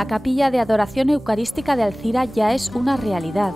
la capilla de adoración eucarística de Alcira ya es una realidad.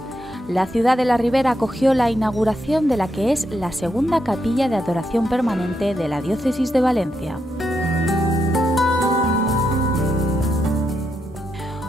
La ciudad de la Ribera acogió la inauguración de la que es la segunda capilla de adoración permanente de la diócesis de Valencia.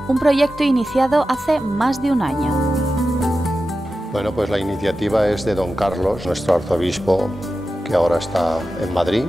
Un proyecto iniciado hace más de un año. Bueno, pues la iniciativa es de don Carlos, nuestro arzobispo, que ahora está en Madrid,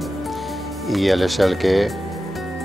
y él es el que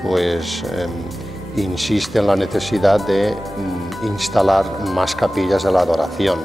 pues em, insiste en la necesidad de mm, instalar más capillas de la adoración.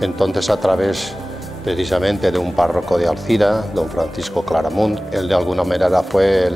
Entonces, a través precisamente de un párroco de Alcira, don Francisco Claramunt, él de alguna manera fue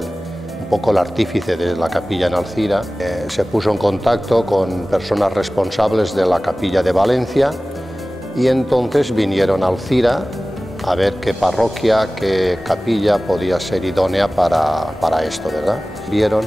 un poco el artífice de la capilla en Alcira, eh, se puso en contacto con personas responsables de la capilla de Valencia y entonces vinieron a Alcira a ver qué parroquia, qué capilla podía ser idónea para, para esto, ¿verdad? Vieron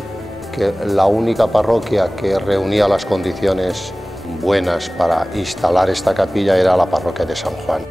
que la única parroquia que reunía las condiciones buenas para instalar esta capilla era la parroquia de San Juan.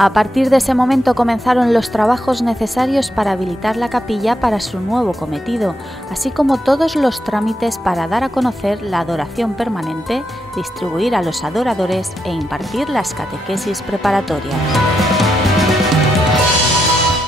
A partir de ese momento comenzaron los trabajos necesarios para habilitar la capilla para su nuevo cometido, así como todos los trámites para dar a conocer la adoración permanente, distribuir a los adoradores e impartir las catequesis preparatorias.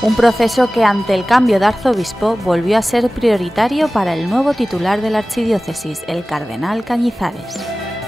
Un proceso que ante el cambio de arzobispo volvió a ser prioritario para el nuevo titular de la archidiócesis, el cardenal Cañizares.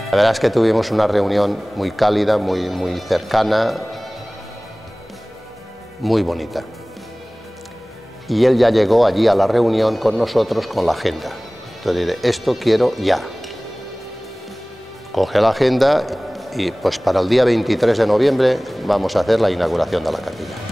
La verdad es que tuvimos una reunión muy cálida, muy, muy cercana, muy bonita. Y él ya llegó allí a la reunión con nosotros con la agenda. Entonces dice, esto quiero ya. Coge la agenda y pues para el día 23 de noviembre vamos a hacer la inauguración de la capilla.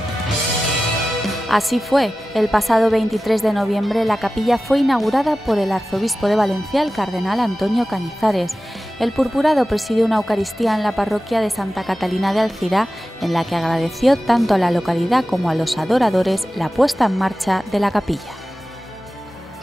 Así fue, el pasado 23 de noviembre la capilla fue inaugurada por el arzobispo de Valencia, el cardenal Antonio Cañizares. El purpurado presidió una Eucaristía en la parroquia de Santa Catalina de Alcira, en la que agradeció tanto a la localidad como a los adoradores la puesta en marcha de la capilla.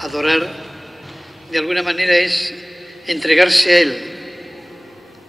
Adorar, de alguna manera, es entregarse a Él,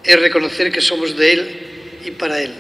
es reconocer que somos de Él y para Él,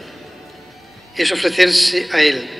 es ofrecerse a Él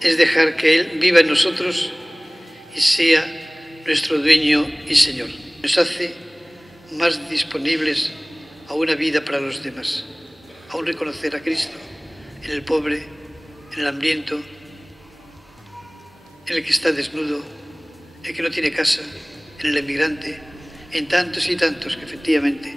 es dejar que Él viva en nosotros y sea nuestro dueño y Señor. Nos hace más disponibles a una vida para los demás, a un reconocer a Cristo en el pobre, en el hambriento, en el que está desnudo, en el que no tiene casa, en el emigrante, en tantos y tantos que efectivamente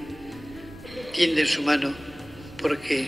tienden su mano porque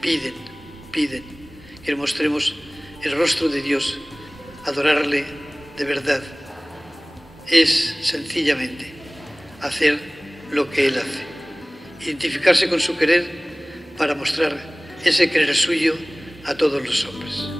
piden, piden que mostremos el rostro de Dios, adorarle de verdad, es sencillamente hacer lo que Él hace, identificarse con su querer para mostrar ese querer suyo a todos los hombres.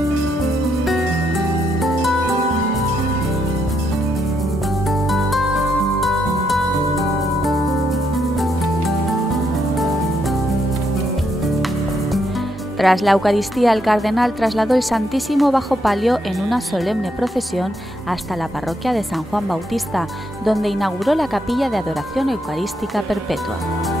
Tras la Eucaristía, el cardenal trasladó el Santísimo bajo palio en una solemne procesión hasta la parroquia de San Juan Bautista, donde inauguró la capilla de adoración eucarística perpetua.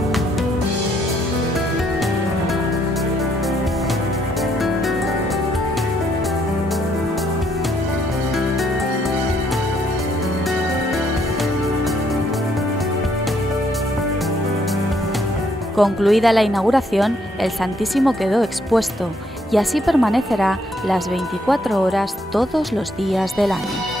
Concluida la inauguración, el Santísimo quedó expuesto y así permanecerá las 24 horas todos los días del año.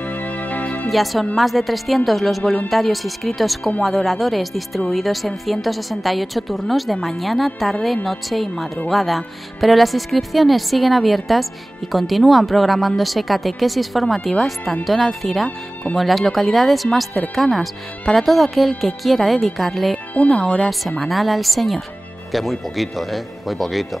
Ya son más de 300 los voluntarios inscritos como adoradores distribuidos en 168 turnos de mañana, tarde, noche y madrugada, pero las inscripciones siguen abiertas y continúan programándose catequesis formativas tanto en Alcira como en las localidades más cercanas para todo aquel que quiera dedicarle una hora semanal al Señor. Que muy poquito, ¿eh? muy poquito.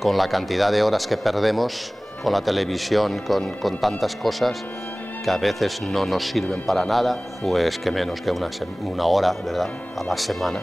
Con la cantidad de horas que perdemos con la televisión, con, con tantas cosas, que a veces no nos sirven para nada, pues que menos que una, una hora, ¿verdad?, a la semana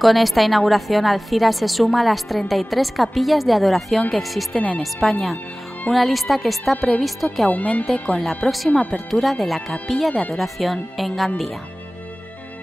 Con esta inauguración, Alcira se suma a las 33 capillas de adoración que existen en España, una lista que está previsto que aumente con la próxima apertura de la capilla de adoración en Gandía.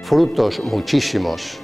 Frutos muchísimos,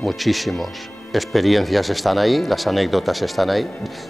muchísimos. Experiencias están ahí, las anécdotas están ahí.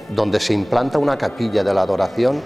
Donde se implanta una capilla de la adoración,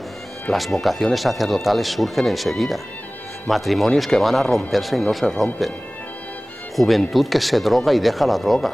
las vocaciones sacerdotales surgen enseguida. Matrimonios que van a romperse y no se rompen juventud que se droga y deja la droga.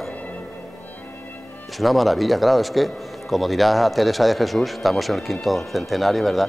Es una maravilla, claro, es que, como dirá Teresa de Jesús, estamos en el quinto centenario, ¿verdad?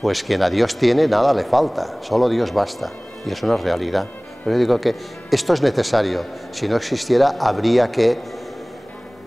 Pues quien a Dios tiene, nada le falta, solo Dios basta, y es una realidad. Pero yo digo que esto es necesario, si no existiera, habría que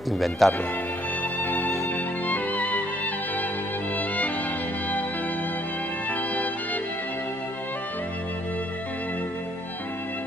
inventarlo.